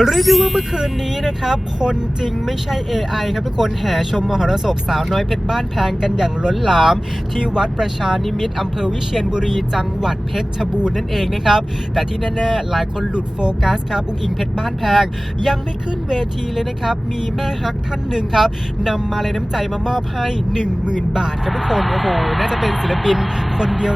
รีวิวว่าเมื่อคืนนี้นะครับ คนจริงไม่ใช่ AI ครับทุกคนแห่ชมมหรสพสาวน้อยเพชรบ้านแพงกันอย่างล้นหลาม ที่วัดประชานิมิตอำเภอวิเชียรบุรีจังหวัดเพชรชบูรณ์นั่นเองนะครับ แต่ที่แน่ๆ หลายคนหลุดโฟกัสครับอุ้งอิงเพชรบ้านแพง ยังไม่ขึ้นเวทีเลยนะครับ มีแม่ฮักท่านหนึ่งครับนำมาเลยน้ำใจมามอบให้ 10,000 บาทครับทุกคนโอ้โหน่าจะเป็นศิลปิน คนเดียว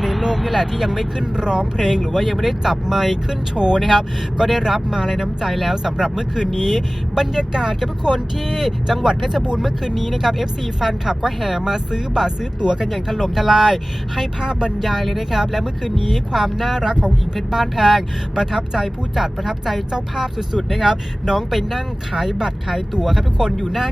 ในโลกนี่แหละที่ยังไม่ขึ้นร้องเพลง หรือว่ายังไม่ได้จับไมค์ขึ้นโชว์นะครับก็ได้รับมาเลยน้ำใจแล้วสำหรับเมื่อคืนนี้ บรรยากาศกับทุกคนที่จังหวัดเพชรบูรณ์เมื่อคืนนี้นะครับ FC แฟนคลับก็แห่มาซื้อบัตรซื้อตั๋วกันอย่างถล่มทลาย ให้ภาพบรรยายเลยนะครับ และเมื่อคืนนี้ความน่ารักของอิงเพชรบ้านแพง ประทับใจผู้จัดประทับใจเจ้าภาพสุดๆนะครับ น้องไปนั่งขายบัตรขายตั๋วครับทุกคนอยู่หน้า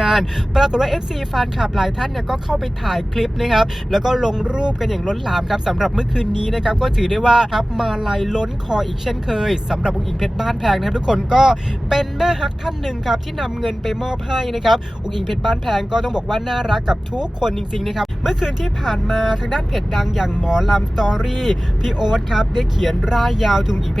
งาน ปรากฏว่า FC แฟนคลับหลายท่านเนี่ยก็เข้าไปถ่ายคลิปนะครับแล้วก็ลงรูปกันอย่างล้นหลามครับสำหรับเมื่อคืนนี้นะครับก็ถือได้ว่าครับมาลัยล้นคออีกเช่นเคยสำหรับองค์อิงเพชรบ้านแพงนะครับทุกคนก็เป็นแม่ฮักท่านหนึ่งครับที่นำเงินไปมอบให้นะครับอุกอิงเพชรบ้านแพงก็ต้องบอกว่าน่ารักกับทุกคนจริงๆนะครับ เมื่อคืนที่ผ่านมาทางด้านเพจดังอย่างหมอลำสตอรี่พี่โอ๊ตครับ ได้เขียนร่ายยาวถึงอิงเพ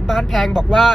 ชรบ้านแพงบอกว่า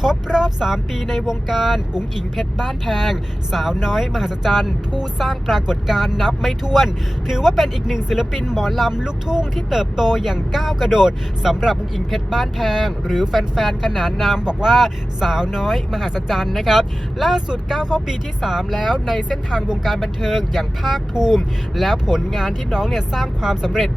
ครบรอบ 3 ปีในวงการอุ๋งอิงเพชรบ้านแพง สาวน้อยมหัศจรรย์ ผู้สร้างปรากฏการณ์นับไม่ถ้วน ถือว่าเป็นอีกหนึ่งศิลปินหมอลำลูกทุ่งที่เติบโตอย่างก้าวกระโดดสำหรับอุ๋งอิงเพชรบ้านแพง หรือแฟนๆขนานนามบอกว่าสาวน้อยมหัศจรรย์นะครับ ล่าสุดก้าวเข้าปีที่ 3 แล้วในเส้นทางวงการบันเทิงอย่างภาคภูมิ แล้วผลงานที่น้องเนี่ยสร้างความสำเร็จ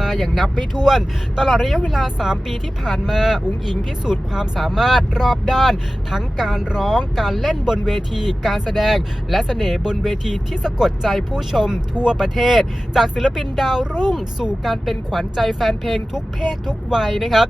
มาอย่างนับไม่ถ้วน ตลอดระยะเวลา 3 ปีที่ผ่านมาอุ๋งอิงพิสูจน์ความสามารถรอบด้าน ทั้งการร้องการเล่นบนเวที การแสดง และเสน่ห์บนเวทีที่สะกดใจผู้ชมทั่วประเทศ จากศิลปินดาวรุ่ง สู่การเป็นขวัญใจแฟนเพลงทุกเพศทุกวัยนะครับ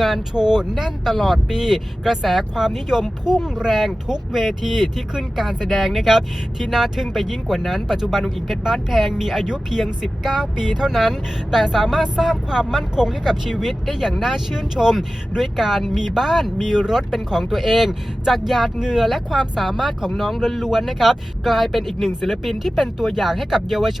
งานโชว์แน่นตลอดปี กระแสความนิยมพุ่งแรงทุกเวทีที่ขึ้นการแสดงนะครับ ที่น่าทึ่งไปยิ่งกว่านั้น ปัจจุบันอุ๋งอิงเพชรบ้านแพงมีอายุเพียง 19 ปีเท่านั้น แต่สามารถสร้างความมั่นคงให้กับชีวิตได้อย่างน่าชื่นชม ด้วยการมีบ้านมีรถเป็นของตัวเอง จากหยาดเหงื่อและความสามารถของน้องล้วนๆนะครับกลายเป็นอีกหนึ่งศิลปินที่เป็นตัวอย่างให้กับเยาวช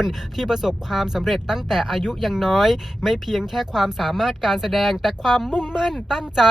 น ที่ประสบความสำเร็จตั้งแต่อายุยังน้อย ไม่เพียงแค่ความสามารถการแสดง แต่ความมุ่งมั่นตั้งใจ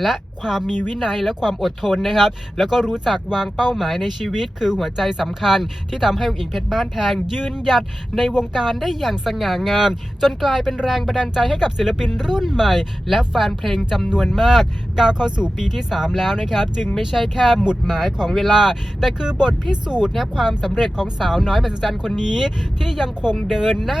และความมีวินัยและความอดทนนะครับ แล้วก็รู้จักวางเป้าหมายในชีวิต คือหัวใจสำคัญ ที่ทำให้องค์อิงเพชรบ้านแพงยืนหยัดในวงการได้อย่างสง่างาม จนกลายเป็นแรงบันดาลใจให้กับศิลปินรุ่นใหม่ และแฟนเพลงจำนวนมากก้าวเข้าสู่ปีที่ 3 แล้วนะครับ จึงไม่ใช่แค่หมุดหมายของเวลา แต่คือบทพิสูจน์นะครับความสำเร็จของสาวน้อยมหัศจรรย์คนนี้ ที่ยังคงเดินหน้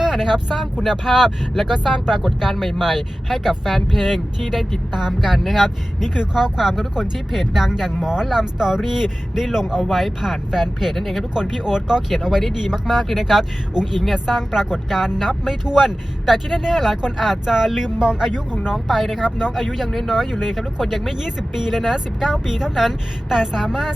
านะครับ สร้างคุณภาพ และก็สร้างปรากฏการณ์ใหม่ ๆ ให้กับแฟนเพลงที่ได้ติดตามกันนะครับ นี่คือข้อความครับทุกคนที่เพจดังอย่างหมอลำสตอรี่ได้ลงเอาไว้ผ่านแฟนเพจนั่นเองครับทุกคนพี่โอ๊ตก็เขียนเอาไว้ได้ดีมากๆเลยนะครับ อุงอิงเนี่ยสร้างปรากฏการณ์นับไม่ถ้วน แต่ที่แน่ๆหลายคนอาจจะลืมมองอายุของน้องไปนะครับ น้องอายุยังน้อยๆอยู่เลยครับทุกคนยังไม่ 20 ปีเลยนะ 19 ปีเท่านั้น แต่สามารถ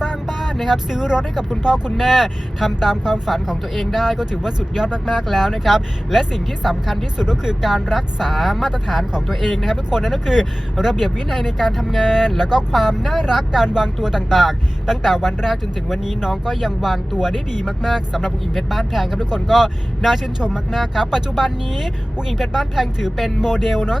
สร้างบ้านนะครับซื้อรถให้กับคุณพ่อคุณแม่ทำตามความฝันของตัวเองได้ก็ถือว่าสุดยอดมากๆแล้วนะครับและสิ่งที่สำคัญที่สุดก็คือการรักษามาตรฐานของตัวเองนะครับทุกคนนั่นก็คือระเบียบวินัยในการทำงาน แล้วก็ความน่ารักการวางตัวต่างๆ ตั้งแต่วันแรกจนถึงวันนี้น้องก็ยังวางตัวได้ดีมากๆสำหรับอุ๋งอิงเพชรบ้านแพงครับทุกคนก็น่าชื่นชมมากๆครับปัจจุบันนี้อุ๋งอิงเพชรบ้านแพงถือเป็นโมเดลเนาะ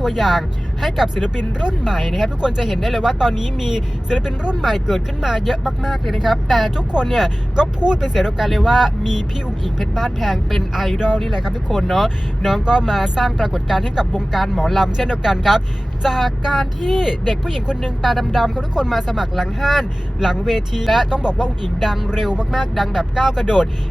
ตัวอย่างให้กับศิลปินรุ่นใหม่นะครับทุกคนจะเห็นได้เลยว่าตอนนี้มีศิลปินรุ่นใหม่เกิดขึ้นมาเยอะมากๆเลยนะครับ แต่ทุกคนเนี่ยก็พูดเป็นเสียงเดียวกันเลยว่ามีพี่อุ๋งอิงเพชรบ้านแพงเป็นไอดอลนี่แหละครับทุกคนเนาะน้องก็มาสร้างปรากฏการณ์ให้กับวงการหมอลำเช่นเดียวกันครับ จากการที่เด็กผู้หญิงคนหนึ่งตาดำๆเขาทุกคนมาสมัครหลังห้าน หลังเวที และต้องบอกว่าอุ๋งอิงดังเร็วมากๆ ดังแบบก้าวกระโดด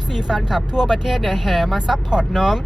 FC แฟนคลับทั่วประเทศเนี่ยแห่มาซัพพอร์ตน้อง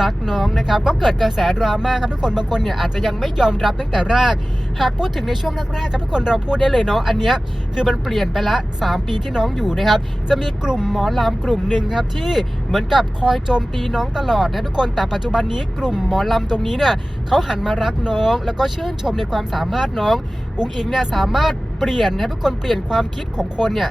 รักน้องนะครับ ก็เกิดกระแสดราม่าครับทุกคนบางคนเนี่ยอาจจะยังไม่ยอมรับตั้งแต่แรกหากพูดถึงในช่วงแรกๆครับทุกคนเราพูดได้เลยเนาะอันเนี้ยคือมันเปลี่ยนไปละ 3 ปีที่น้องอยู่นะครับ จะมีกลุ่มหมอลำกลุ่มหนึ่งครับที่เหมือนกับคอยโจมตีน้องตลอดนะทุกคนแต่ปัจจุบันนี้กลุ่มหมอลำตรงนี้เนี่ยเขาหันมารักน้อง แล้วก็ชื่นชมในความสามารถน้อง อุงอิงเนี่ยสามารถเปลี่ยนนะทุกคนเปลี่ยนความคิดของคนเนี่ย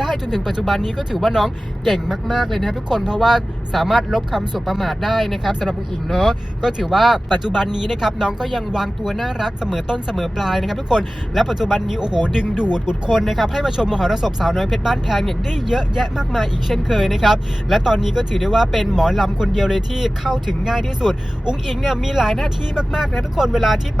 ได้จนถึงปัจจุบันนี้ก็ถือว่าน้องเก่งมาก ๆ เลยนะครับทุกคนเพราะว่าสามารถลบคำสบประมาทได้นะครับสำหรับอุงอิงเนาะก็ถือว่าปัจจุบันนี้นะครับน้องก็ยังวางตัวน่ารักเสมอต้นเสมอปลายนะครับทุกคนและปัจจุบันนี้โอ้โหดึงดูดบุดคนนะครับให้มาชมมหรสพสาวน้อยเพชรบ้านแพงเนี่ยได้เยอะแยะมากมายอีกเช่นเคยนะครับและตอนนี้ก็ถือได้ว่าเป็นหมอลำคนเดียวเลยที่เข้าถึงง่ายที่สุด อุงอิงเนี่ยมีหลายหน้าที่มากๆนะทุกคนเวลาที่ไ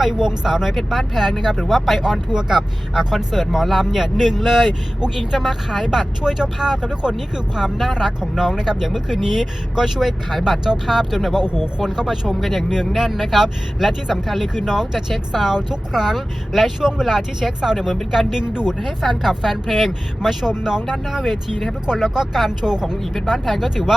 ปวงสาวน้อยเพชรบ้านแพงนะครับหรือว่าไปออนทัวตัวกับอคอนเสิร์ตหมอลำเนี่ยหนึ่งเลยอุ้งอิงจะมาขายบัตรช่วยเจ้าภาพครับทุกคนนี่คือความน่ารักของน้องนะครับอย่างเมื่อคืนนี้ก็ช่วยขายบัตรเจ้าภาพจนแบบว่าโอ้โหคนเข้ามาชมกันอย่างเนืองแน่นนะครับและที่สำคัญเลยคือน้องจะเช็คซาวทุกครั้ง และช่วงเวลาที่เช็คซาวเนี่ยเหมือนเป็นการดึงดูดให้แฟนคลับแฟนเพลง มาชมน้องด้านหน้าเวทีนะครับทุกคนแล้วก็การโชว์ของอุ้งอิงเพชรบ้านแพงก็ถือว่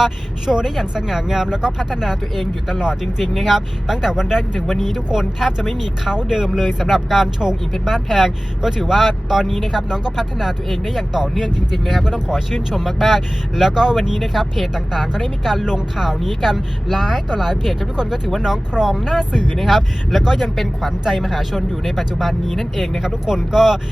าโชว์ได้อย่างสง่างาม แล้วก็พัฒนาตัวเองอยู่ตลอดจริงๆนะครับตั้งแต่วันแรกถึงวันนี้ทุกคนแทบจะไม่มีเขาเดิมเลยสำหรับการโชว์อิงเพชรบ้านแพงก็ถือว่าตอนนี้นะครับน้องก็พัฒนาตัวเองได้อย่างต่อเนื่องจริงๆนะครับก็ต้องขอชื่นชมมากๆ แล้วก็วันนี้นะครับเพจต่างๆ ก็ได้มีการลงข่าวนี้กันหลายต่อหลายเพจครับทุกคนก็ถือว่าน้องครองหน้าสื่อนะครับแล้วก็ยังเป็นขวัญใจมหาชนอยู่ในปัจจุบันนี้นั่นเองนะครับทุกคนก็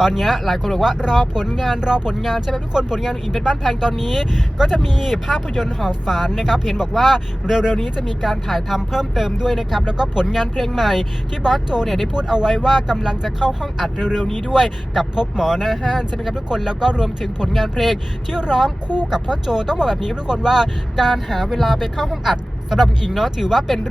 ตอนนี้หลายคนบอกว่ารอผลงานรอผลงานใช่ไหมทุกคนผลงานอิงเป็นบ้านแพงตอนนี้ ก็จะมีภาพยนตร์หอบฝันนะครับเห็นบอกว่าเร็วๆนี้จะมีการถ่ายทำเพิ่มเติมด้วยนะครับแล้วก็ผลงานเพลงใหม่ที่บอสโจเนี่ยได้พูดเอาไว้ว่ากำลังจะเข้าห้องอัดเร็วๆนี้ด้วยกับพบหมอหน้าห้านใช่ไหมครับทุกคนแล้วก็รวมถึงผลงานเพลงที่ร้องคู่กับพ่อโจต้องบอกแบบนี้ครับทุกคนว่าการหาเวลาไปเข้าห้องอัด สำหรับอิงเนาะถือว่าเป็นเ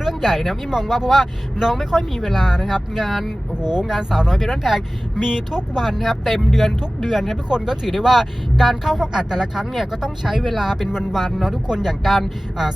รื่องใหญ่นะพี่มองว่าเพราะว่าน้องไม่ค่อยมีเวลานะครับ งานโอ้โหงานสาวน้อยเพชรบ้านแพงมีทุกวันนะครับเต็มเดือนทุกเดือนครับทุกคนก็ถือได้ว่าการเข้าห้องอัดแต่ละครั้งเนี่ยก็ต้องใช้เวลาเป็นวันๆเนาะทุกคนอย่างการ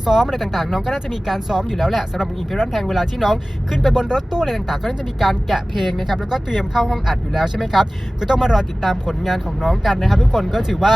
ซ้อมอะไรต่างๆ น้องก็น่าจะมีการซ้อมอยู่แล้วแหละสำหรับอิงเพชรบ้านแพงเวลาที่น้องขึ้นไปบนรถตู้อะไรต่างๆ ก็น่าจะมีการแกะเพลงนะครับแล้วก็เตรียมเข้าห้องอัดอยู่แล้วใช่ไหมครับก็ต้องมารอติดตามผลงานของน้องกันนะครับ ทุกคนก็ถือว่า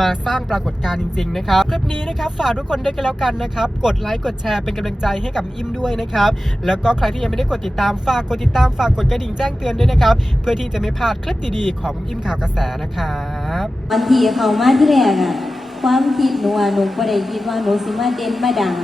มาสร้างปรากฏการณ์จริง ๆนะครับ คลิปนี้นะครับ ฝากทุกคนด้วยกันแล้วกันนะครับ กดไลค์กดแชร์เป็นกำลังใจให้กับอิมด้วยนะครับ แล้วก็ใครที่ยังไม่ได้กดติดตามฝากกดติดตามฝากกดกระดิ่งแจ้งเตือนด้วยนะครับ เพื่อที่จะไม่พลาดคลิปดีๆของอิมข่าวกระแสนะครับวันที่เขามาที่แรกอะความคิดหนูอะหนูก็ได้คิดว่าหนูสิมาเด่นมาดัง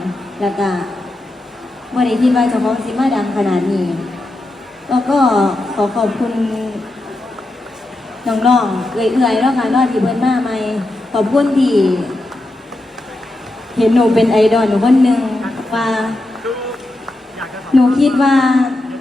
แล้วก็บ่ได้คิดว่าเจ้าของสิมาดังขนาดนี้ แล้วก็ขอขอบคุณน้องๆเอื่อยๆแล้วค่ะรอดที่เพิ่นมาใหม่ขอบคุณที่ เห็นหนูเป็นไอดอลหนูคนหนึ่งว่า หนูคิดว่า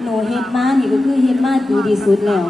หนูเฮ็ดมานี่ก็คือเฮ็ดมาดีที่สุดแล้ว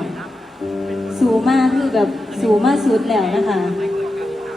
สูงมากคือแบบสูงมากสุดแล้วนะคะ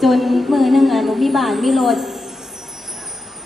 จนมือหนึงอะหนูมีบานมีรถ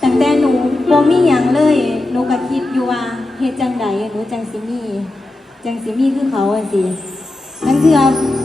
ตั้งแต่หนูบ่มีหยังเลย หนูก็คิดอยู่ว่าเฮ็ดจังใดหนูจังสิมีจังสิมีคือเขาอะสินั่นคือ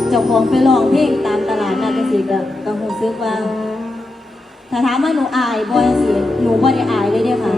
เจ้าของไปร้องเพลงตามตลาดนัดจังซี่ก็ก็รู้สึกว่า ถ้าถามว่าหนูอายบ่จังซี่หนูบ่ได้อายเลยเด้อค่ะ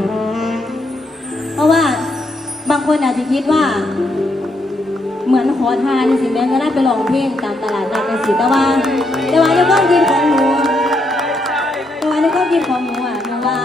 เพราะว่าบางคนอาจจะคิดว่า เหมือนขอทานสิแม่ก็ได้ไปร้องเพลงตามตลาดนัดกันสิแต่ว่า แต่ว่าในความคิดของหนูแต่ว่าในความคิดของหนูอะหนูว่า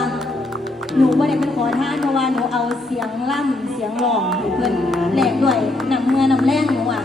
หนูไม่ได้เป็นขอทานเพราะว่าหนูเอาเสียงล่ำเสียงร้องให้เพื่อนแหลกด้วยนำเมื่อนำแรงหนูอะ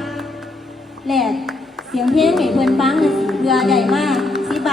แหลกเสียงเพลงให้เพื่อนฟังเลยสิเพื่อใหญ่มาก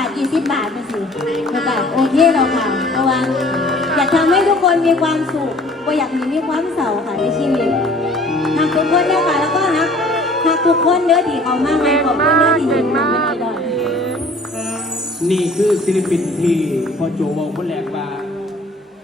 าทกี่สิบบาทเลยสิแล้วก็โอเคแล้วค่ะเพราะว่าอยากทำให้ทุกคนมีความสุขก็อยากมีมีความเศร้าค่ะในชีวิตหักทุกคนเด้อค่ะแล้วก็หักหักทุกคนเด้อที่เขามาให้ขอบคุณเด้อที่เห็นหนูเป็นไอดอลนี่คือศิลปินที่พอโจบอกคนแรกว่า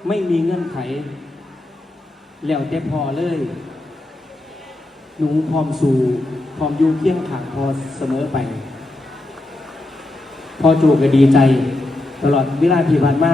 ไม่มีเงื่อนไข แล้วแต่พอเลย หนูพร้อมสู่พร้อมอยู่เคียงข้างพอเสมอไป พอโจก็ดีใจ ตลอดเวลาที่ผ่านมา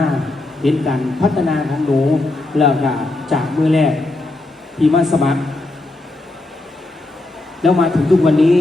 เห็นการพัฒนาของหนูแล้วก็จากมือแรกที่มาสมัคร แล้วมาถึงทุกวันนี้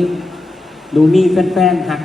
หนูมีแฟนๆหัก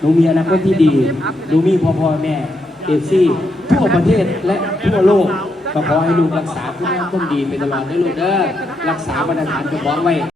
หนูมีอนาคตที่ดีหนูมีพ่อพ่อแม่เอฟซี่ทั่วประเทศและทั่วโลกก็ขอให้ลูกรักษาคุณงามความดีไปตลอดได้ลูกเด้อรักษามาตรฐานเฉพาะไว้